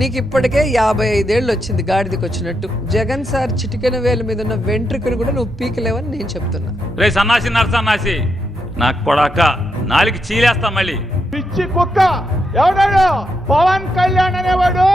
నీకు ఇప్పటికే యాభై ఐదేళ్ళు వచ్చింది గాడిదికి వచ్చినట్టు. జగన్ సార్ చిటికెన వేల మీద ఉన్న వెంట్రుకను కూడా నువ్వు పీకలేవని నేను చెప్తున్నా. రే సన్నాసి నరసన్నాసి నాకు కొడాక నాలుగు చీలేస్తా మళ్ళీ. పిచ్చి కుక్క ఎవడాడు? పవన్ కళ్యాణ్ అనేవాడు.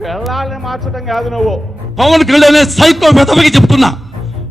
పిల్లల్ని మార్చడం కాదు నువ్వు. పవన్ కళ్యాణ్ సైకో వెధవకి చెప్తున్నా.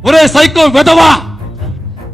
ఒరే సైకో వెధవా!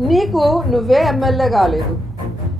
నీకు నువ్వే ఎమ్మెల్యే కాలేదు.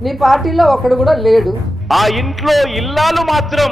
నీ పార్టీలో ఒకడు కూడా లేడు. ఆ ఇంట్లో ఇల్లాలు మాత్రం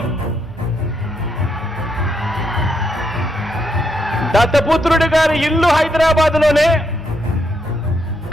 దత్తపుత్రుడు గారి ఇల్లు హైదరాబాద్లోనే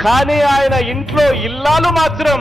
కానీ ఆయన ఇంట్లో ఇల్లాలు మాత్రం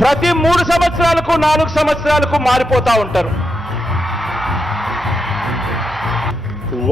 ప్రతి మూడు సంవత్సరాలకు నాలుగు సంవత్సరాలకు మారిపోతా ఉంటారు.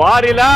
వారిలా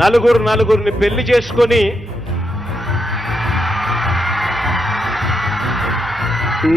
నలుగురు నలుగురిని పెళ్ళి చేసుకొని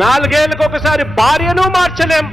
నాలుగేళ్ళకు ఒకసారి భార్యను మార్చలేం.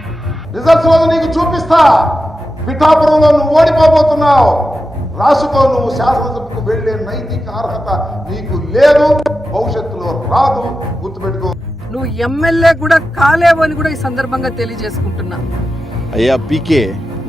రిజల్ట్స్ నీకు చూపిస్తా. పిఠాపురంలో నువ్వు ఓడిపోబోతున్నావు. రాసుకో నువ్వు శాసనసభకు వెళ్ళే నైతిక అర్హత నీకు లేదు. భవిష్యత్తులో రాదు. గుర్తుపెట్టుకో. నువ్వు ఎమ్మెల్యే కూడా కాలేవు అని కూడా ఈ సందర్భంగా తెలియజేసుకుంటున్నా. అయ్యా పీకే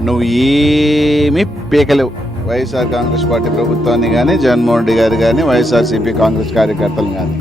నువ్వు ఏమీ పీకలేవు. వైఎస్ఆర్ కాంగ్రెస్ పార్టీ ప్రభుత్వాన్ని కానీ జగన్మోహన్ రెడ్డి గారు కానీ వైఎస్ఆర్సీపీ కాంగ్రెస్ కార్యకర్తలు కానీ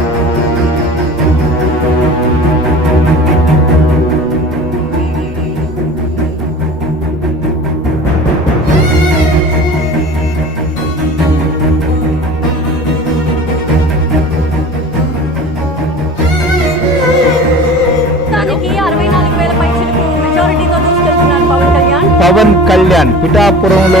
పవన్ కళ్యాణ్ పిఠాపురంలో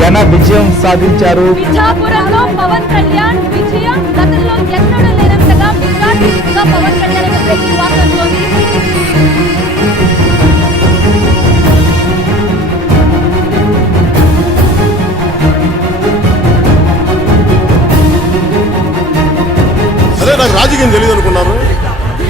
ఘన విజయం సాధించారు.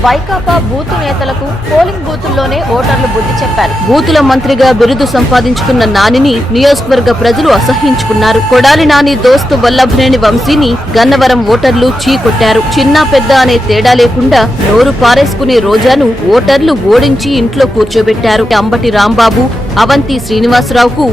వైకాపా బూతు నేతలకు పోలింగ్ బూతుల్లోనే ఓటర్లు బుద్ధి చెప్పారు. బూతుల మంత్రిగా బిరుదు సంపాదించుకున్న నానిని నియోజకవర్గ ప్రజలు అసహ్యించుకున్నారు కొడాలి నాని దోస్తు వల్లభనేని వంశీని గన్నవరం ఓటర్లు చీకొట్టారు. చిన్న పెద్ద అనే తేడా లేకుండా నోరు పారేసుకునే రోజాను ఓటర్లు ఓడించి ఇంట్లో కూర్చోబెట్టారు. అంబటి రాంబాబు అవంతి శ్రీనివాసరావుకు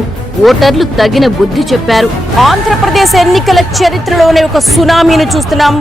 ఓటర్లు తగిన బుద్ధి చెప్పారు. ఆంధ్రప్రదేశ్ ఎన్నికల చరిత్రలోనే ఒక సునామీని చూస్తున్నాం.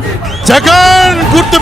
జగన్ గుర్తు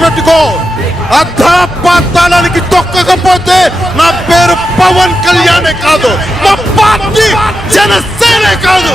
పెట్టుకో అర్ధపాతాళానికి తొక్కకపోతే నా పేరు పవన్ కళ్యాణే కాదు. మా పార్టీ జనసేనే కాదు.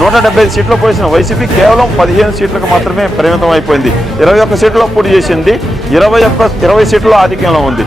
నూట డెబ్బై సీట్లు పోసిన వైసీపీ కేవలం పదిహేను సీట్లకు మాత్రమే పరిమితం అయిపోయింది. ఇరవై ఒక్క సీట్లో పోటీ చేసింది. ఇరవై ఒక్క ఇరవై సీట్లో ఆధిక్యంలో ఉంది.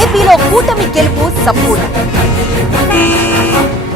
ఏపీలో కూటమి గెలుపు సంపూర్ణ.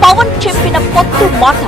పవన్ చెప్పిన పొత్తు మాట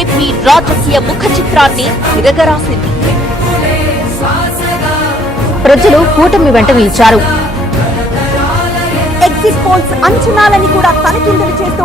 ఏపీ రాజకీయ ముఖ చిత్రాన్ని తిరగరాసింది. ప్రజలు కూటమి వెంట నిలిచారు. ఎగ్జిట్ పోల్స్ అంచనాలని కూడా తనకిందులు చేస్తూ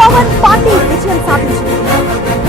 పవన్ పార్టీ విజయం సాధించింది.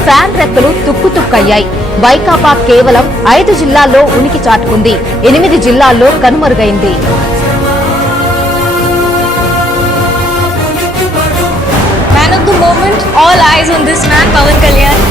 ఫ్యాన్ రెక్కలు తుక్కు తుక్కయ్యాయి. వైకాపా కేవలం ఐదు జిల్లాల్లో ఉనికి చాటుకుంది. ఎనిమిది జిల్లాల్లో కనుమరుగైంది. Man of the moment all eyes on this man Pawan Kalyan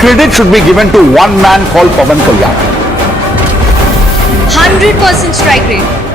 credit should be given to one man call Pawan Kalyan hundred percent strike rate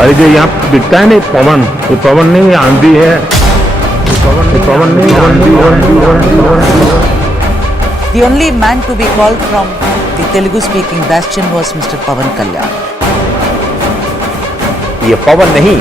और जो यहाँ बिकता है नहीं पवन ये पवन नहीं आंधी है पवन The only man to be called from the Telugu-speaking bastion was Mr. Pawan Kalyan. ये पवन नहीं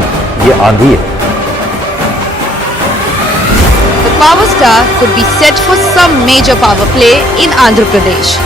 ये आंधी है The power star could be set for some major power play in Andhra Pradesh.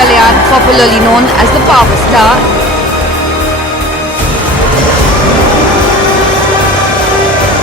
Kalyan, popularly known as the power star,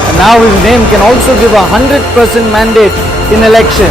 And now his name can also give a hundred percent mandate in election.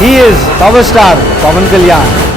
He is power star Pavan Kalyan.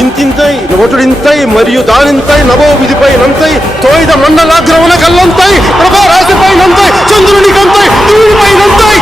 ఇంతింతై ఒటుడింతై మరియు దానింతై నవో విధిపై నంతై తోయిద మండలాగ్రమణ కల్లంతై ప్రభా రాశిపై నంతై చంద్రుని కంతై దేవుడిపై నంతై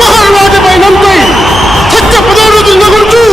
మహారాజపై నంతై చక్క పదోడు నగుర్చు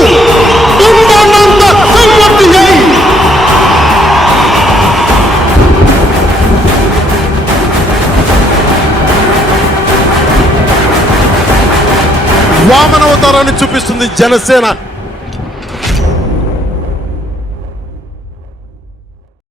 వామనవతారాన్ని చూపిస్తుంది జనసేన.